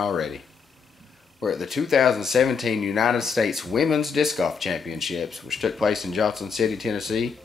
already. We're at the 2017 United States Women's Disc Golf Championships, which took place in Johnson City, Tennessee.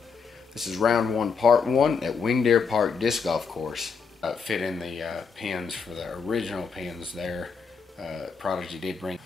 This is round one, part one at Winged Park Disc Golf Course. Uh, fit in the uh, pins for the original pins there. Uh, Prodigy did bring.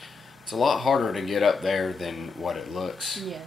It's a lot harder to get up there than what it looks. Yes.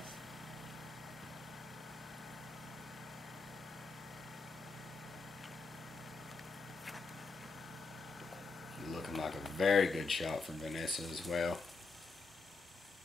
Looking like a very good shot from Vanessa as well.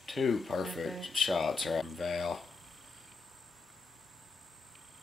Two perfect Perfect. shots are from Val.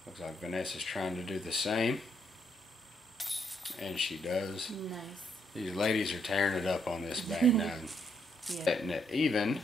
Looks like Vanessa's trying to do the same. And she does. Nice. These ladies are tearing it up on this back nine. Yeah. Setting it even.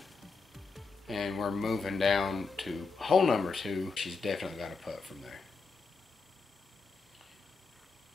And we're moving down to hole number two. She's definitely got a putt from there.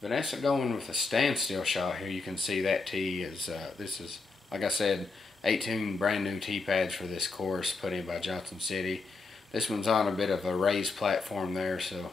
Vanessa going with a standstill shot here. You can see that tee is, uh, this is, like I said, 18 brand new tee pads for this course put in by Johnson City. This one's on a bit of a raised platform there, so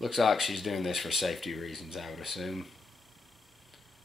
looks like she's doing this for safety reasons, I would assume.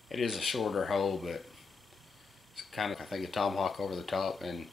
It is a shorter hole, but it's kind of, I think, a tomahawk over the top and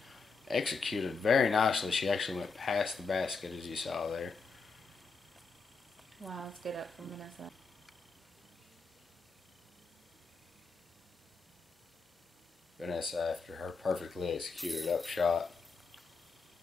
executed very nicely. She actually went past the basket, as you saw there. Wow, it's good up from Vanessa. Vanessa after her perfectly executed up shot.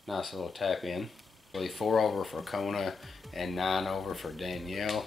Nice little tap in. Really four over for Kona and nine over for Danielle.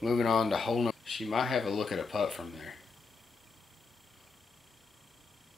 Moving on to number. She might have a look at a putt from there.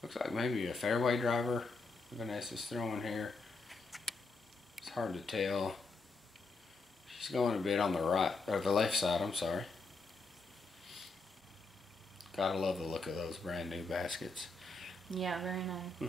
Looks like maybe a fairway driver Vanessa's throwing here. It's hard to tell. She's going a bit on the right, or the left side, I'm sorry. Gotta love the look of those brand new baskets. Yeah, very nice. Hmm.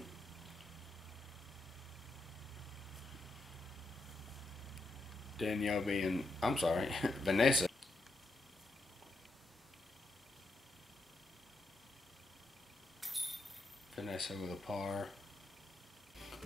Danielle being, I'm sorry, Vanessa. Vanessa with a par.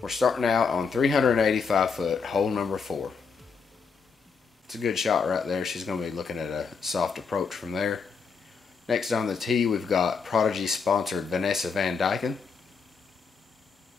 We're starting out on 385 foot, hole number four. It's a good shot right there. She's going to be looking at a soft approach from there. Next on the tee, we've got Prodigy sponsored Vanessa Van Dyken.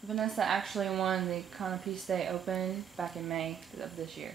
Vanessa actually won the Canopy Day Open back in May of this year.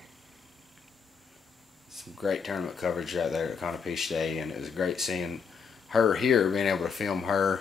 some great tournament coverage right there at Conopiche Day, and it was great seeing her here, being able to film her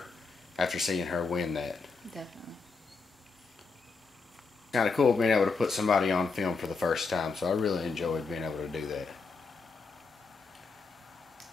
after seeing her win that. Definitely. Kind of cool being able to put somebody on film for the first time, so I really enjoyed being able to do that.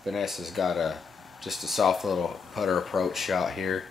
Vanessa's got a just a soft little putter approach shot here.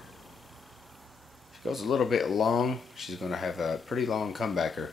She goes a little bit long. She's going to have a pretty long comebacker.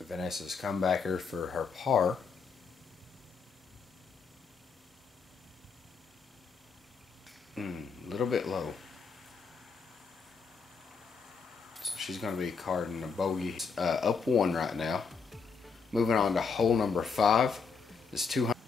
Vanessa's comebacker for her par. Hmm, a little bit low. So she's going to be carding a bogey uh, up one right now. Moving on to hole number five. It's 200.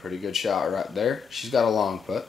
Pretty good shot right there. She's got a long putt.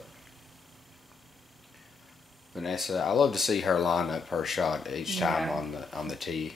Vanessa, I love to see her line up her shot each time Yeah. on the on the tee.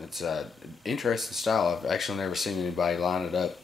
It's a interesting style. I've actually never seen anybody line it up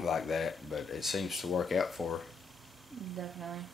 like that, but it seems to work out for her. Definitely.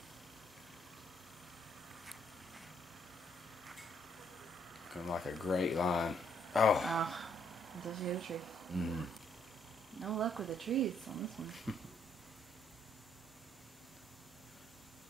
Looking like a great line. Oh, Oh, until she hit a tree. mm. No luck with the trees on this one.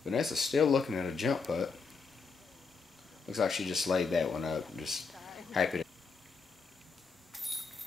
Vanessa's still looking at a jump putt. Looks like she just laid that one up. Just happy to.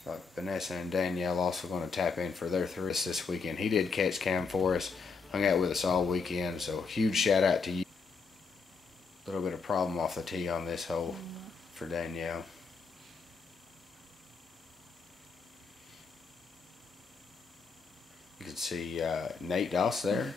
Like Vanessa and Danielle also going to tap in for their threes this weekend. He did catch cam for us, hung out with us all weekend. So huge shout out to you. A little bit of problem off the tee on this hole mm-hmm. for Danielle. You can see uh, Nate Doss there,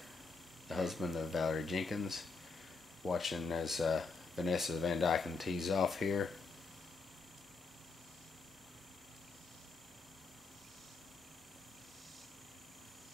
the husband of Valerie Jenkins, watching as uh, Vanessa Van Dyken tees off here.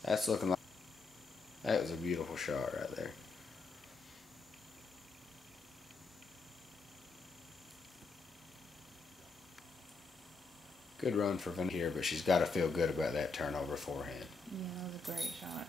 That's looking like that was a beautiful shot right there. Good run for Van here, but she's got to feel good about that turnover forehand. Yeah, that was a great shot.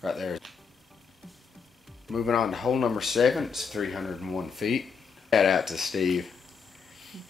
Right there. Moving on to hole number seven. It's 301 feet. Shout out to Steve.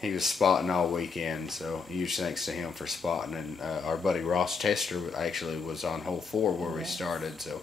He was spotting all weekend, so huge thanks to him for spotting. And uh, our buddy Ross Tester actually was on hole four where yes. we started, so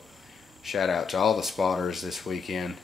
shout out to all the spotters this weekend.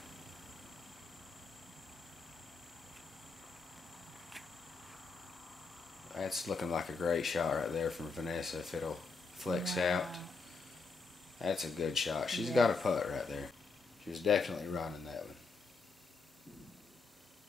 That's looking like a great shot right there from Vanessa if it'll flex out. That's a good shot. She's got a putt right there. She was definitely running that one.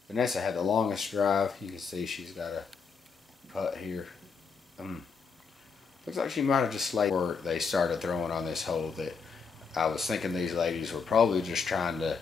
Vanessa had the longest drive. You can see she's got a putt here. Um, looks like she might have just slayed where they started throwing on this hole that I was thinking these ladies were probably just trying to.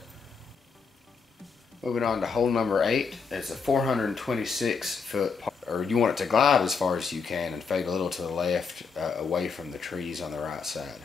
Moving on to hole number eight. It's a 426 foot, par- or you want it to glide as far as you can and fade a little to the left uh, away from the trees on the right side.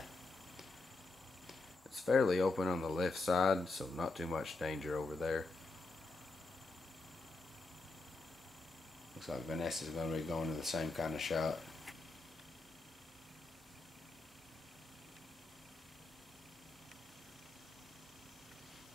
It's fairly open on the left side, so not too much danger over there. Looks like Vanessa's going to be going to the same kind of shot.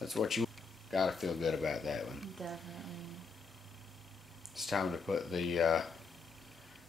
That's what you gotta feel good about that one. Definitely. It's time to put the uh,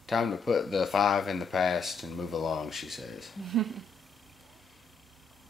time to put the five in the past and move along. She says.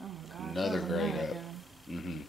Oh my god. Another grade up. Mm-hmm.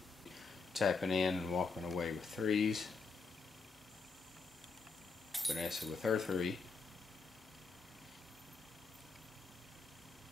Tapping in and walking away with threes. Vanessa with her three.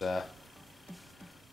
Uh,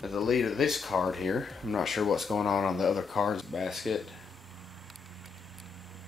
the lead of this card here, I'm not sure what's going on on the other cards basket.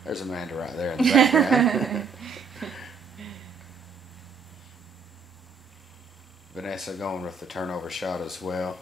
There's Amanda right there in the background. Vanessa going with the turnover shot as well.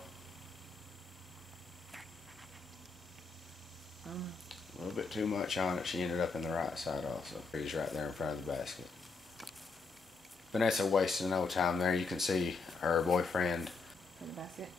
A little bit too much on it. She ended up in the right side also. He's right there in front of the basket. Vanessa wasting no time there. You can see her boyfriend. For the basket.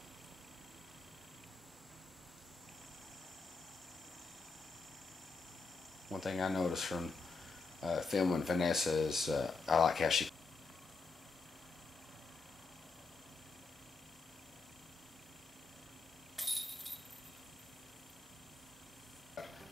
One thing I noticed from uh, filming Vanessa is uh, I like how she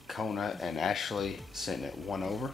Kona and Ashley sitting at one over.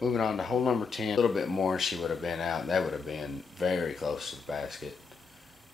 Moving on to hole number 10. A little bit more and she would have been out. That would have been very close to the basket.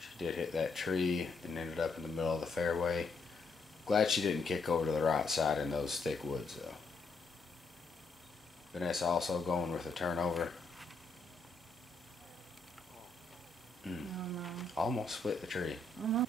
She did hit that tree and ended up in the middle of the fairway. Glad she didn't kick over to the right side in those thick woods though. Vanessa also going with a turnover. Mm, Oh no. almost split the tree. Oh no.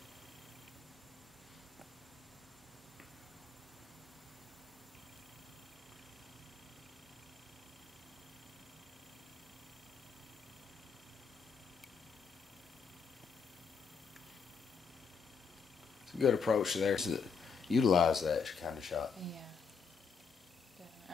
It's a good approach there. to utilize that kind of shot. Yeah.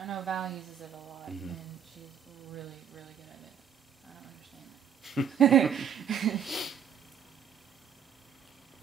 I know Val uses it a lot, Mhm. and she's really, really good at it. I don't understand it.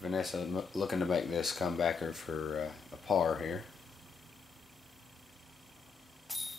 Vanessa looking to make this comebacker for uh, a par here.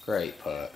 Great putt.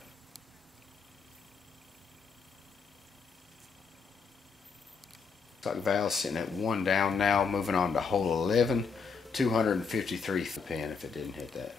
Looks like Val's sitting at one down now, moving on to hole 11. 253 for the pin if it didn't hit that.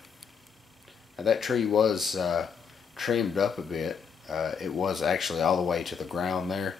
Now that tree was uh, trimmed up a bit. Uh, it was actually all the way to the ground there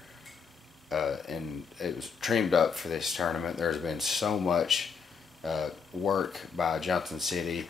uh, and it was trimmed up for this tournament. There's been so much uh, work by Johnson City.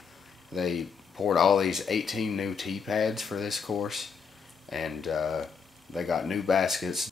They poured all these 18 new tee pads for this course, and uh, they got new baskets.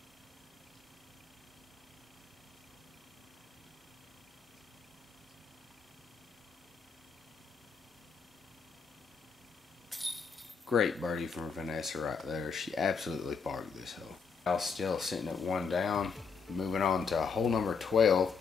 Great birdie from Vanessa right there. She absolutely parked this hole. Al still sitting at one down. Moving on to hole number 12.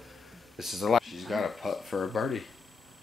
This is the last. She's got a putt for a birdie.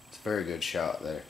It's a very good shot there.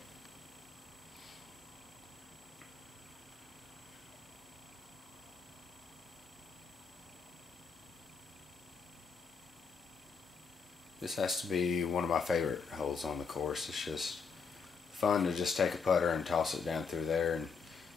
This has to be one of my favorite holes on the course. It's just fun to just take a putter and toss it down through there and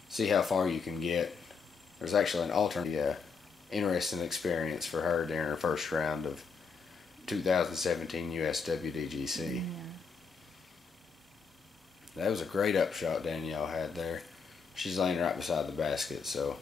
see how far you can get. There's actually an alternate, uh, interesting experience for her during her first round of 2017 USWDGC. That was a great upshot Danielle had there. She's laying right beside the basket, so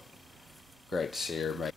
great to see her make.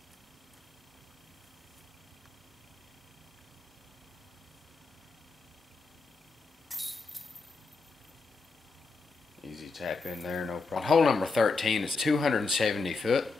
Tap in there, no problem. Hole number 13 is 270 foot.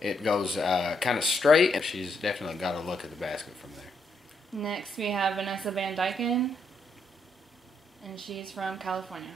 It goes uh, kind of straight, and she's definitely got a look at the basket from there. Next, we have Vanessa Van Dyken, and she's from California.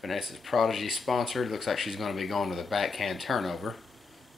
Vanessa's Prodigy sponsored. Looks like she's going to be going to the backhand turnover.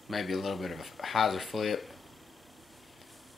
Maybe a little bit of a hyzer flip.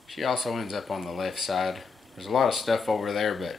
She also ends up on the left side. There's a lot of stuff over there, but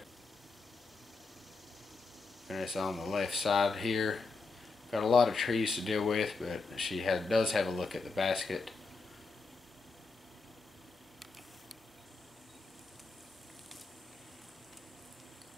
Vanessa on the left side here. Got a lot of trees to deal with, but she had, does have a look at the basket.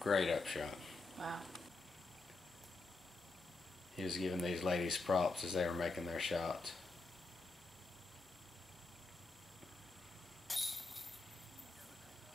Great upshot. Wow. He was giving these ladies props as they were making their shots.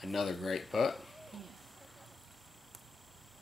Another great putt.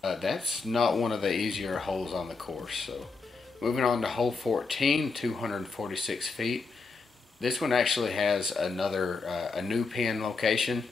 Uh, that's not one of the easier holes on the course. So, moving on to hole 14, 246 feet. This one actually has another uh, a new pin location.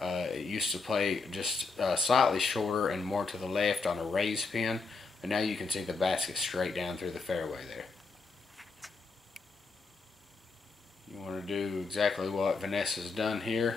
Uh, it used to play just uh, slightly shorter and more to the left on a raised pin, but now you can see the basket straight down through the fairway there. You want to do exactly what Vanessa's done here.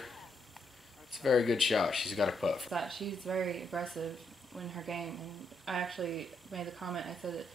It's a very good shot. She's got a putt. That she's very aggressive in her game, and I actually made the comment. I said that,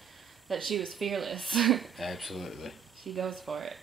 that she was fearless. Absolutely. she goes for it.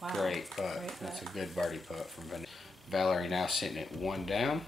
Wow. Great putt. Great That's a good birdie putt from Vanessa. Valerie now sitting at one down.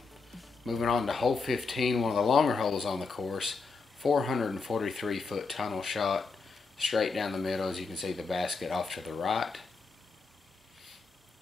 Moving on to hole 15, one of the longer holes on the course. 443 foot tunnel shot. Straight down the middle as you can see the basket off to the right.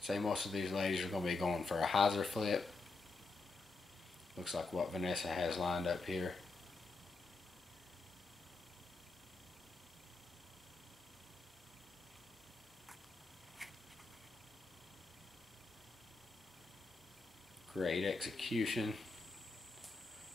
Say most of these ladies are going to be going for a hyzer flip. Looks like what Vanessa has lined up here. Great execution.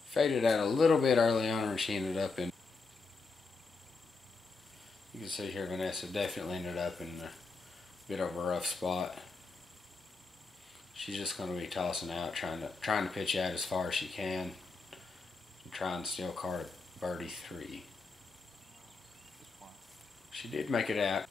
Faded out a little bit early on and she ended up in. You can see here Vanessa definitely ended up in a bit of a rough spot. She's just going to be tossing out, trying to trying to pitch out as far as she can, and try and still card birdie three. She did make it out.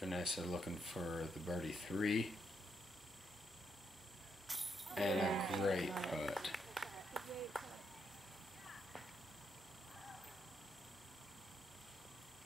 Vanessa looking for the birdie three. And a great putt.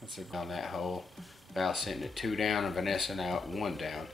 That's it on that hole. Val sitting at two down and Vanessa now one down.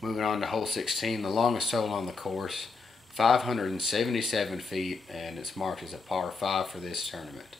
Moving on to hole 16, the longest hole on the course. 577 feet and it's marked as a par 5 for this tournament.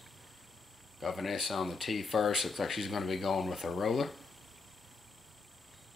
Got Vanessa on the tee first. Looks like she's going to be going with a roller.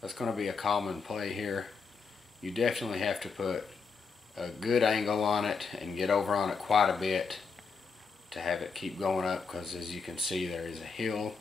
That's going to be a common play here. You definitely have to put a good angle on it and get over on it quite a bit to have it keep going up because as you can see there is a hill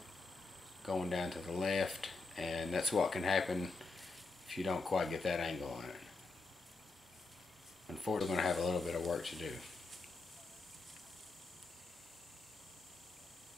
going down to the left and that's what can happen if you don't quite get that angle on it. Unfortunately, we're going to have a little bit of work to do.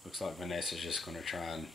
Looks like Vanessa's just going to try and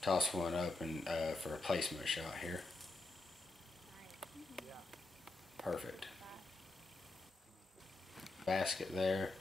toss one up and uh, for a placement shot here. Perfect. Basket there.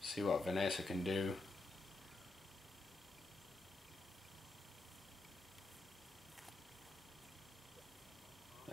See what Vanessa can do.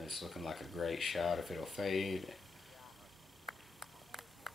It's looking like a great shot if it'll fade.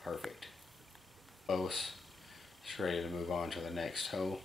Perfect. Close. It's ready to move on to the next hole.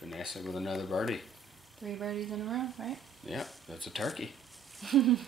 Vanessa with another birdie. Three birdies in a row, right? Yep, that's a turkey. Moving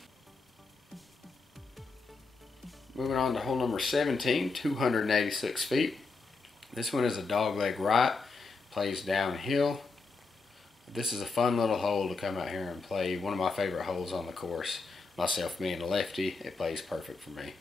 on to hole number 17, 286 feet. This one is a dog leg right, plays downhill. This is a fun little hole to come out here and play. One of my favorite holes on the course. Myself being a lefty, it plays perfect for me.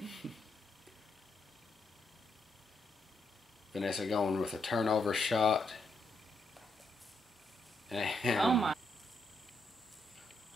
Vanessa going with a turnover shot. And Oh my.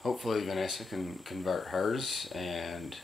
hopefully Vanessa can convert hers and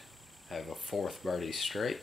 have a fourth birdie straight.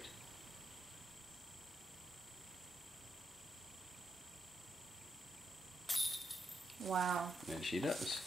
Wow. And she does.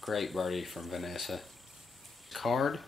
Great birdie from Vanessa. Card.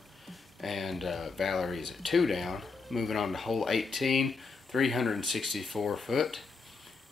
And uh, Valerie's at two down. Moving on to hole 18, 364 foot.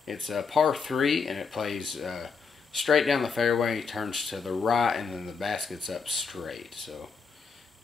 It's a par three and it plays uh, straight down the fairway, turns to the right, and then the basket's up straight. So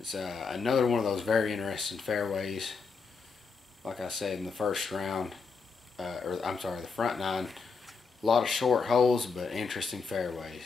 it's uh, another one of those very interesting fairways. Like I said in the first round, uh, or I'm sorry, the front nine, a lot of short holes, but interesting fairways.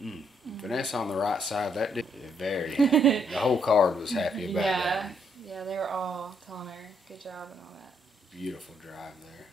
Mm. Vanessa on the right side, that did very happy. the whole card was happy about yeah. that. Yeah, they were all telling her good job and all that. Beautiful drive there.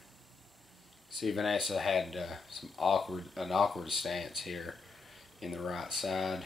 See, Vanessa had uh, some awkward, an awkward stance here in the right side.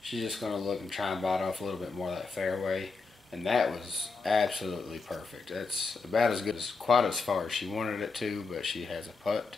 She's just going to look and try and bite off a little bit more of that fairway. And that was absolutely perfect. That's about as good as, quite as far as she wanted it to, but she has a putt.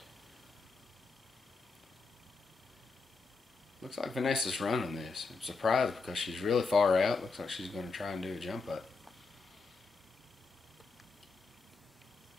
Looks like Vanessa's running this. I'm surprised because she's really far out. Looks like she's going to try and do a jump putt.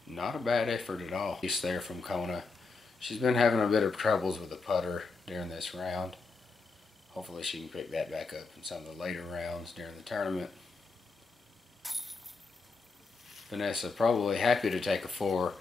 Not a bad effort at all. He's there from Kona. She's been having a bit of troubles with the putter during this round. Hopefully she can pick that back up in some of the later rounds during the tournament. Vanessa probably happy to take a four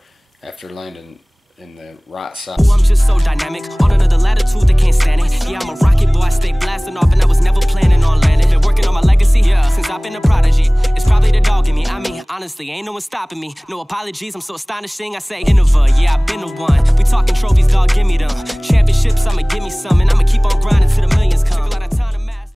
after landing in the right side. Ooh, I'm just so dynamic. On another latitude, they can't stand it. Yeah, I'm a rocket boy, I stay blasting off, and I was never planning on landing. Been working on my legacy, yeah, since I've been a prodigy. It's probably the dog in me. I mean, honestly, ain't no one stopping me. No apologies, I'm so astonishing. I say Innova, yeah, I've been the one. We talking trophies, dog, give me them. Championships, I'ma give me some, and I'ma keep on grinding till the millions come.